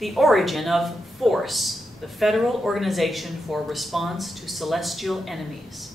The Origin of FORCE, the Federal Organization for Response to Celestial Enemies,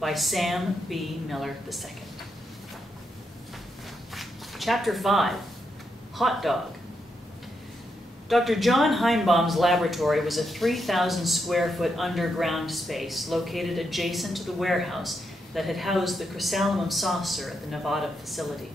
by Sam B. Miller II. Chapter 5 Hot Dog. Dr. John Heinbaum's laboratory was a 3,000 square foot underground space located adjacent to the warehouse that had housed the chrysalimum saucer at the Nevada facility.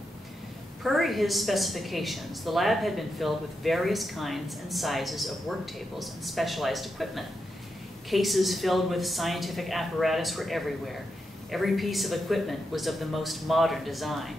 Per his specifications, the lab had been filled with various kinds and sizes of work tables and specialized equipment. Cases filled with scientific apparatus were everywhere. Every piece of equipment was of the most modern design.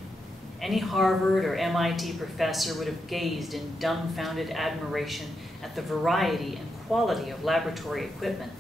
Any Harvard or MIT professor would have gazed in dumbfounded admiration at the variety and quality of laboratory equipment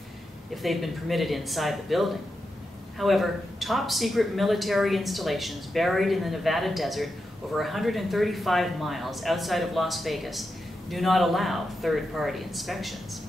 if they'd been permitted inside the building. However, top secret military installations buried in the Nevada desert over 135 miles outside of Las Vegas, do not allow third-party inspections.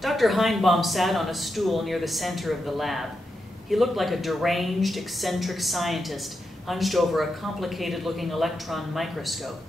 Dr. Heinbaum sat on a stool near the center of the lab. He looked like a deranged, eccentric scientist hunched over a complicated-looking electron microscope.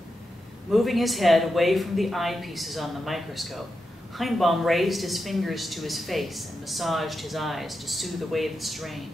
Moving his head away from the eyepieces on the microscope, Heinbaum raised his fingers to his face and massaged his eyes to soothe away the strain.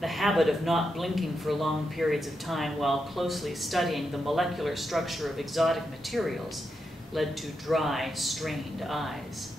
The habit of not blinking for long periods of time while closely studying the molecular structure of exotic materials led to dry, strained eyes.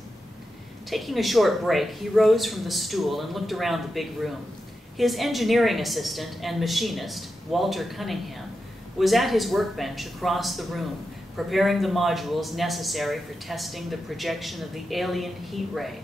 Taking a short break, he rose from the stool and looked around the big room. His engineering assistant and machinist, Walter Cunningham, was at his workbench across the room, preparing the modules necessary for testing the projection of the alien heat ray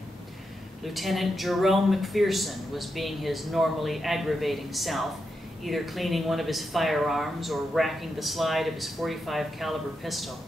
Lieutenant Jerome McPherson was being his normally aggravating self, either cleaning one of his firearms or racking the slide of his 45 caliber pistol.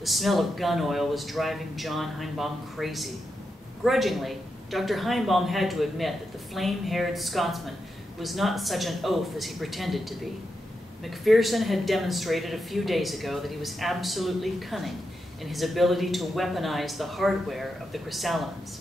The smell of gun oil was driving John Heinbaum crazy. Grudgingly, Dr. Heinbaum had to admit that the flame-haired Scotsman was not such an oaf as he pretended to be. McPherson had demonstrated a few days ago that he was absolutely cunning in his ability to weaponize the hardware of the chrysalimums.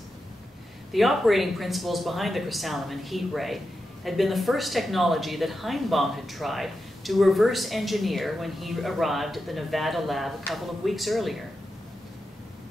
The operating principles behind the chrysalimum heat ray had been the first technology that Heinbaum had tried to reverse engineer when he arrived at the Nevada lab a couple of weeks earlier.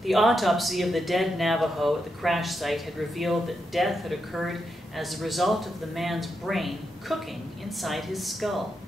The autopsy of the dead Navajo at the crash site had revealed that death had occurred as a result of the man's brain cooking inside his skull.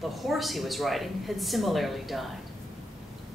The horse he was riding had similarly died.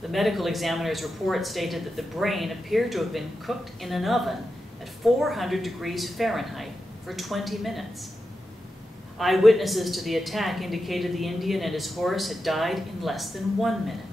The medical examiner's report stated that the brain appeared to have been cooked in an oven at 400 degrees Fahrenheit for 20 minutes. Eyewitnesses to the attack indicated the Indian and his horse had died in less than one minute.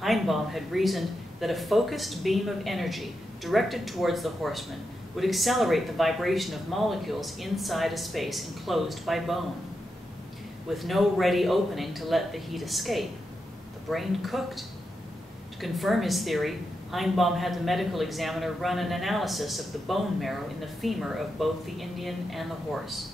Heinbaum had reasoned that a focused beam of energy directed towards the horseman would accelerate the vibration of molecules inside a space enclosed by bone. With no ready opening to let the heat escape, the brain cooked. To confirm his theory, Heinbaum had the medical examiner run an analysis of the bone marrow in the femur of both the Indian and the horse.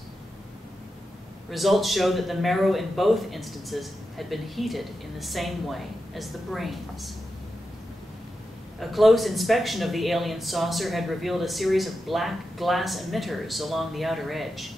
Results show that the marrow in both instances had been heated in the same way as the brains. A close inspection of the alien saucer had revealed a series of black glass emitters along the outer edge.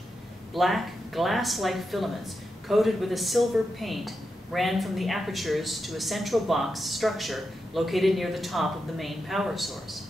Black, glass-like filaments coated with a silver paint ran from the apertures to a central box structure located near the top of the main power source.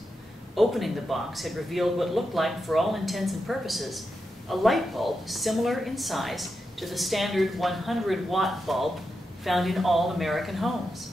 Opening the box had revealed what looked like, for all intents and purposes, a light bulb similar in size to the standard 100 watt bulb found in all American homes.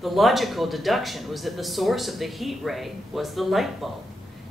The logical deduction was that the source of the heat ray was the light bulb.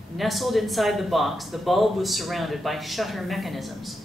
Nestled inside the box, the bulb was surrounded by shutter mechanisms.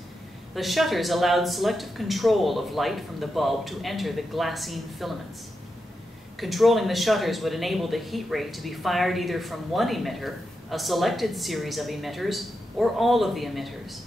The shutters allowed selective control of light from the bulb to enter the glassine filaments. Controlling the shutters would enable the heat ray to be fired either from one emitter, a selected series of emitters, or all of the emitters.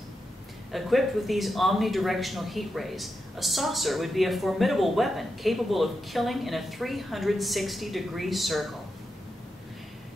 Equipped with these omnidirectional heat rays, a saucer would be a formidable weapon capable of killing in a 360 degree circle.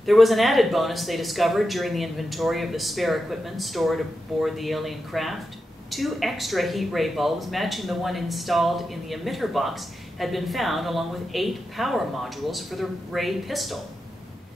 There was an added bonus they discovered during the inventory of the spare equipment stored aboard the alien craft. Two extra heat ray bulbs matching the one installed in the emitter box had been found along with eight power modules for the ray pistol.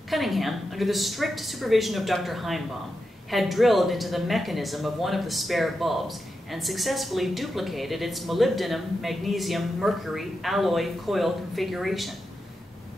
Cunningham, under the strict supervision of Dr. Heinbaum, had drilled into the mechanism of one of the spare bulbs and successfully duplicated its molybdenum, magnesium, mercury alloy coil configuration.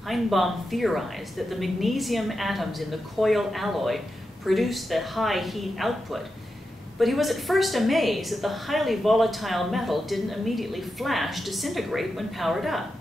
Heinbaum theorized that the magnesium atoms in the coil alloy produced the high heat output, but he was at first amazed that the highly volatile metal didn't immediately flash disintegrate when powered up.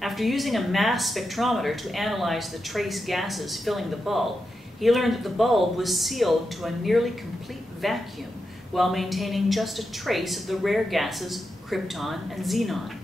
After using a mass spectrometer to analyze the trace gases filling the bulb, he learned that the bulb was sealed to a nearly complete vacuum while maintaining just a trace of the rare gases krypton and xenon.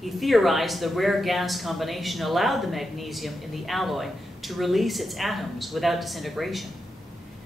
He theorized the rare gas combination allowed the magnesium in the alloy to release its atoms without disintegration.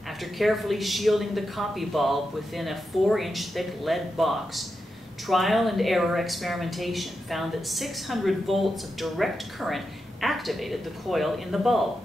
After carefully shielding the copy bulb within a 4-inch thick lead box, trial and error experimentation found that 600 volts of direct current activated the coil in the bulb.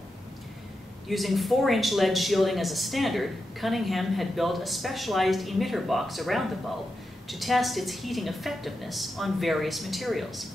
Using 4-inch lead shielding as a standard, Cunningham had built a specialized emitter box around the bulb to test its heating effectiveness on various materials.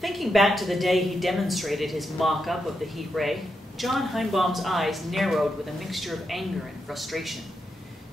Thinking back to the day he demonstrated his mock-up of the heat ray, John Heinbaum's eyes narrowed with a mixture of anger and frustration.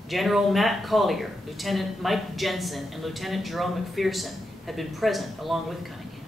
General Matt Collier, Lieutenant Mike Jensen, and Lieutenant Jerome McPherson had been present along with Cunningham.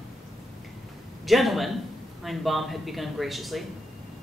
Gentlemen, Heinbaum had begun graciously,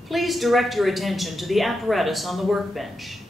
Please direct your attention to the apparatus on the workbench.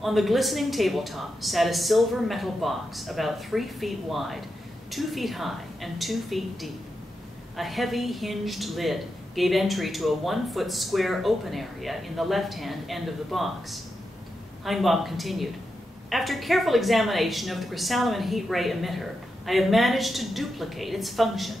On the glistening tabletop sat a silver metal box about three feet wide, two feet high, and two feet deep. A heavy hinged lid gave entry to a one-foot square open area in the left-hand end of the box. Heinbaum continued, After careful examination of the chrysalomine heat ray emitter, I have managed to duplicate its function.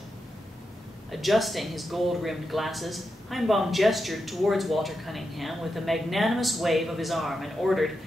Adjusting his gold-rimmed glasses, Heinbaum gestured towards Walter Cunningham with a magnanimous wave of his arm and ordered,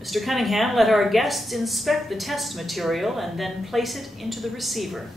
Mr. Cunningham, let our guests inspect the test material and then place it into the receiver.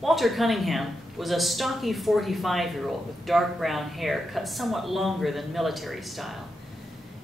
Walter Cunningham was a stocky 45-year-old with dark brown hair cut somewhat longer than military style.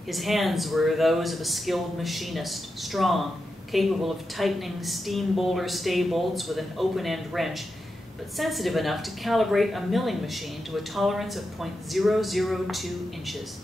His hands were those of a skilled machinist, strong, capable of tightening steam boulder stay bolts with an open-end wrench but sensitive enough to calibrate a milling machine to a tolerance of 0.002 inches.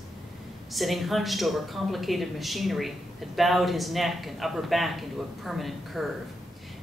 Sitting hunched over complicated machinery had bowed his neck and upper back into a permanent curve.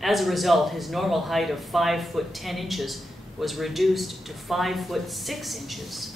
As a result, his normal height of 5 foot 10 inches was reduced to 5 foot 6 inches.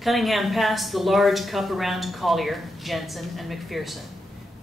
Cunningham passed the large cup around to Collier, Jensen, and McPherson.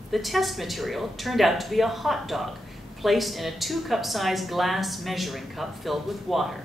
The test material turned out to be a hot dog placed in a two cup sized glass measuring cup filled with water.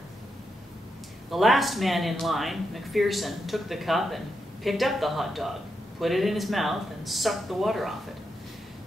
The last man in line, McPherson, took the cup and picked up the hot dog, put it in his mouth, and sucked the water off it.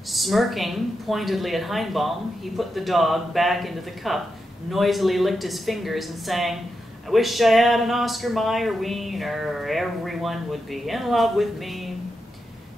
Smirking pointedly at Heinbaum, he put the dog back into the cup, noisily licked his fingers, and sang, I wish I had an Oscar Mayer wiener, everyone would be in love with me.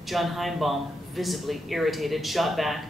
John Heinbaum, visibly irritated, shot back,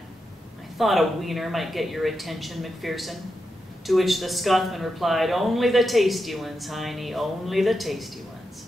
I thought a wiener might get your attention, McPherson. To which the Scotsman replied, Only the tasty ones, Heine, only the tasty ones.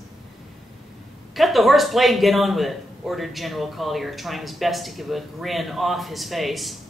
Cut the horseplay and get on with it, ordered General Collier, trying his best to keep a grin off his face.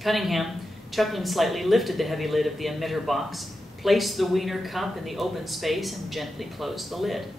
Cunningham, chuckling slightly, lifted the heavy lid of the emitter box, placed the wiener cup in the open space, and gently closed the lid.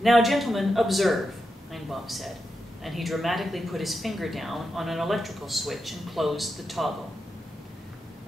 Now, gentlemen, observe, Heinbaum said and he dramatically put his finger down on an electrical switch and closed the toggle.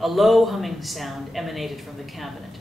A low humming sound emanated from the cabinet.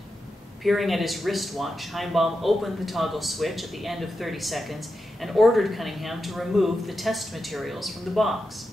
Peering at his wristwatch, Heinbaum opened the toggle switch at the end of 30 seconds and ordered Cunningham to remove the test materials from the box.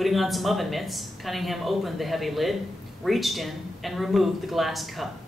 Putting on some oven mitts, Cunningham opened the heavy lid, reached in, and removed the glass cup.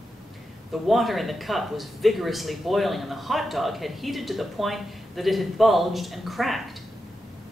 The water in the cup was vigorously boiling, and the hot dog had heated to the point that it had bulged and cracked.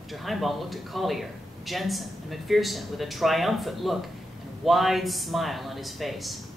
Dr. Heinbaum looked at Collier, Jensen, and McPherson with a triumphant look and wide smile on his face.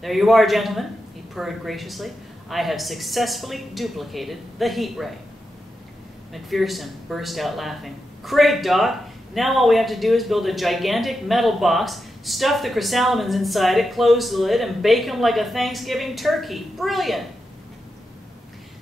There you are, gentlemen, he purred graciously. I have successfully duplicated the heat ray. McPherson burst out laughing. Great, Doc! Now all we have to do is build a gigantic metal box, stuff the chrysalamines inside it, close the lid, and bake them like a Thanksgiving turkey. Brilliant!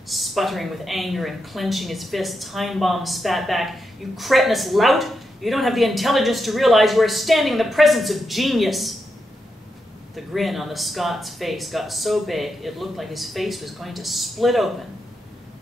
Sputtering with anger and clenching his fists, Heinbaum spat back, You cretinous lout! You don't have the intelligence to realize we're standing in the presence of genius! The grin on the Scot's face got so big it looked like his face was going to split open.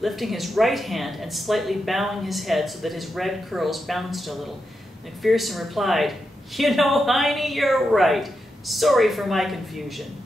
Lifting his right hand and slightly bowing his head so that his red curls bounced a little, McPherson replied, You know, Heine, you're right. Sorry for my confusion.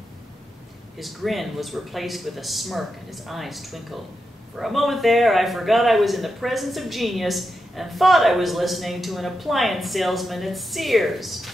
His grin was replaced with a smirk and his eyes twinkled. For a moment there, I forgot I was in the presence of genius and thought I was listening to an appliance salesman at Sears.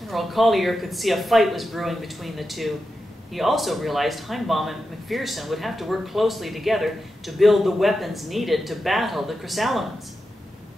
General Collier could see a fight was brewing between the two. He also realized Heinbaum and McPherson would have to work closely together to build the weapons needed to battle the Chrysalamans.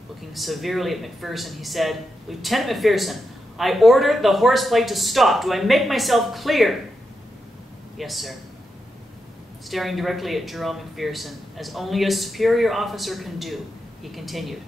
Looking severely at McPherson, he said, Lieutenant McPherson, I order the horseplay to stop. Do I make myself clear? Yes, sir. Staring directly at Jerome McPherson, as only a superior officer can do, he continued.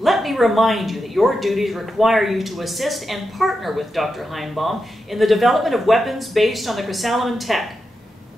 Let me remind you that your duties require you to assist and partner with Dr. Heinbaum in the development of weapons based on the Chrysalaman tech.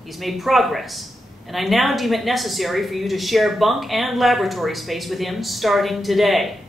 He's made progress, and I now deem it necessary for you to share bunk and laboratory space with him starting today.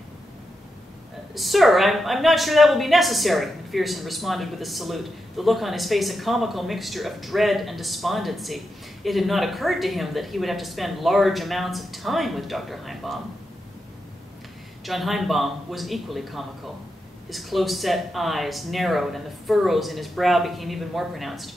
Uh, sir, I'm, I'm not sure that will be necessary, McPherson responded with a salute, the look on his face a comical mixture of dread and despondency. It had not occurred to him that he would have to spend large amounts of time with Dr. Heinbaum. John Heinbaum was equally comical. His close-set eyes narrowed and the furrows in his brow became even more pronounced.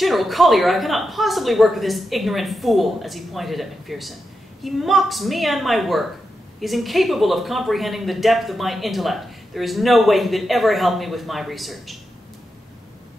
General Collier, I cannot possibly work with this ignorant fool, as he pointed at McPherson. He mocks me and my work. He's incapable of comprehending the depth of my intellect. There is no way he could ever help me with my research.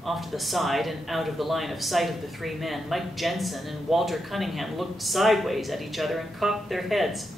Off to the side and out of the line of sight of the three men, Mike Jensen and Walter Cunningham looked sideways at each other and cocked their heads.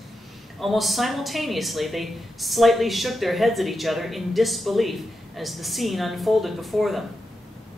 Almost simultaneously, they slightly shook their heads at each other in disbelief as the scene unfolded before them.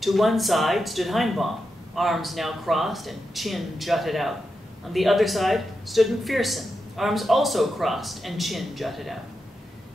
To one side stood Heinbaum, arms now crossed and chin jutted out. On the other side stood McPherson, arms also crossed and chin jutted out.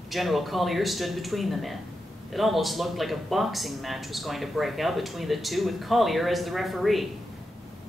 General Collier stood between the men. It almost looked like a boxing match was going to break out between the two with Collier as the referee.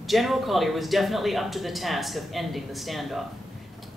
General Collier was definitely up to the task of ending the standoff.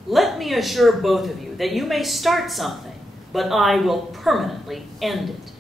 Let me assure both of you that you may start something, but I will permanently end it.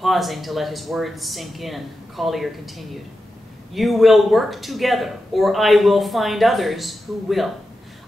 Pausing to let his words sink in, Collier continued, You will work together, or I will find others who will.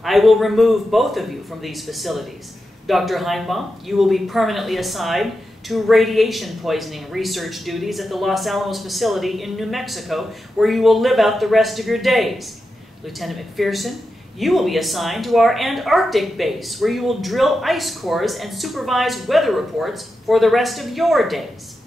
I will remove both of you from these facilities. Dr. Heinbaum, you will be permanently assigned to radiation poisoning research duties at the Los Alamos facility in New Mexico, where you will live out the rest of your days. Lieutenant McPherson, you will be assigned to our Antarctic base, where you will drill ice cores and supervise weather reports for the rest of your days.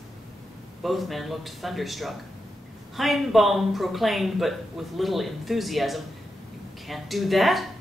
Both men looked thunderstruck. Heinbaum proclaimed, but with little enthusiasm, You can't do that?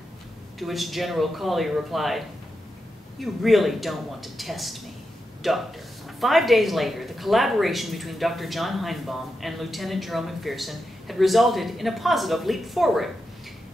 To which General Collier replied, You really don't want to test me, Doctor. Five days later, the collaboration between Dr. John Heinbaum and Lieutenant Jerome McPherson had resulted in a positive leap forward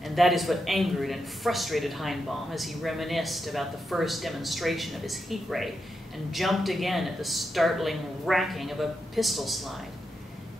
and that is what angered and frustrated Heinbaum as he reminisced about the first demonstration of his heat ray and jumped again at the startling racking of a pistol slide.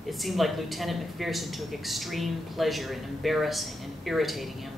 It seemed like Lieutenant McPherson took extreme pleasure in embarrassing and irritating him.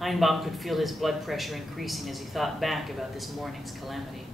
Heinbaum could feel his blood pressure increasing as he thought back about this morning's calamity.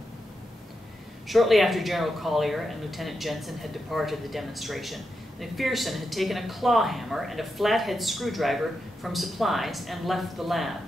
Shortly after General Collier and Lieutenant Jensen had departed the demonstration, McPherson had taken a claw hammer and a flathead screwdriver from supplies and left the lab.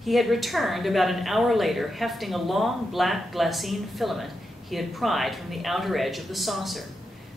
He had returned about an hour later, hefting a long black glassine filament he had pried from the outer edge of the saucer.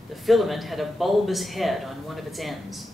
The filament had a bulbous head on one of its ends.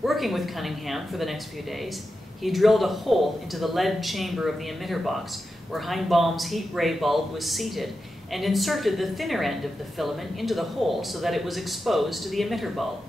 Working with Cunningham for the next few days, he drilled a hole into the lead chamber of the emitter box where Heinbaum's heat ray bulb was seated and inserted the thinner end of the filament into the hole so that it was exposed to the emitter bulb.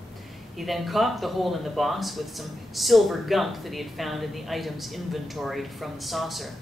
He then caulked the hole in the box with some silver gunk that he had found in the items inventoried from the saucer.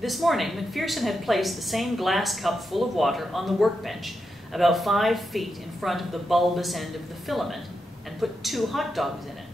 This morning, McPherson had placed the same glass cup full of water on the workbench about five feet in front of the bulbous end of the filament and put two hot dogs in it.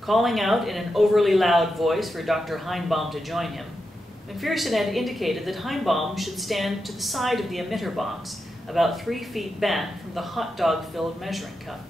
Calling out in an overly loud voice for Dr. Heinbaum to join him, McPherson had indicated that Heinbaum should stand to the side of the emitter box, about three feet back from the hot dog-filled measuring cup.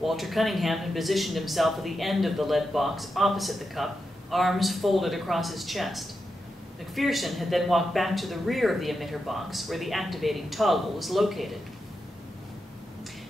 Walter Cunningham had positioned himself at the end of the lead box opposite the cup, arms folded across his chest. McPherson had then walked back to the rear of the emitter box where the activating toggle was located.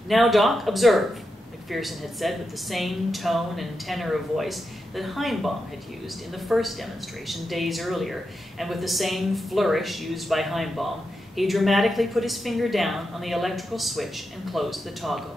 Now, Doc, observe, McPherson had said with the same tone and tenor of voice that Heinbaum had used in the first demonstration days earlier, and with the same flourish used by Heinbaum, He dramatically put his finger down on the electrical switch and closed the toggle.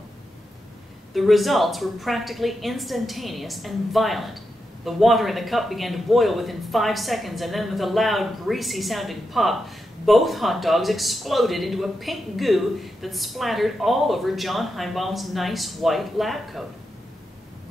The results were practically instantaneous and violent. The water in the cup began to boil within five seconds, and then with a loud, greasy sounding pop, both hot dogs exploded into a pink goo that splattered all over John Heinbaum's nice white lab coat.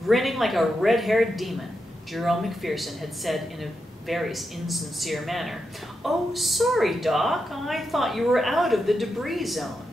Grinning like a red haired demon, Jerome McPherson had said in a very insincere manner, Oh, sorry, Doc, I thought you were out of the debris zone.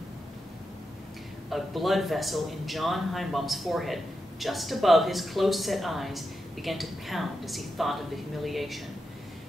A blood vessel in John Heinbaum's forehead, just above his close set eyes, began to pound as he thought of the humiliation.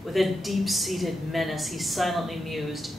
With a deep seated menace, he silently mused,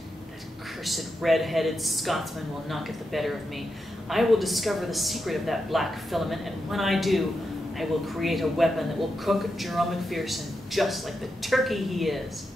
cursed red headed Scotsman will not get the better of me. I will discover the secret of that black filament, and when I do, I will create a weapon that will cook Jerome McPherson just like the turkey he is.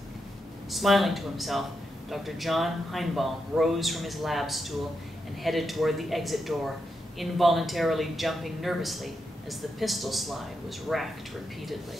Smiling to himself, Dr. John Heinbaum rose from his lab stool and headed toward the exit door, involuntarily jumping nervously as the pistol slide was racked repeatedly.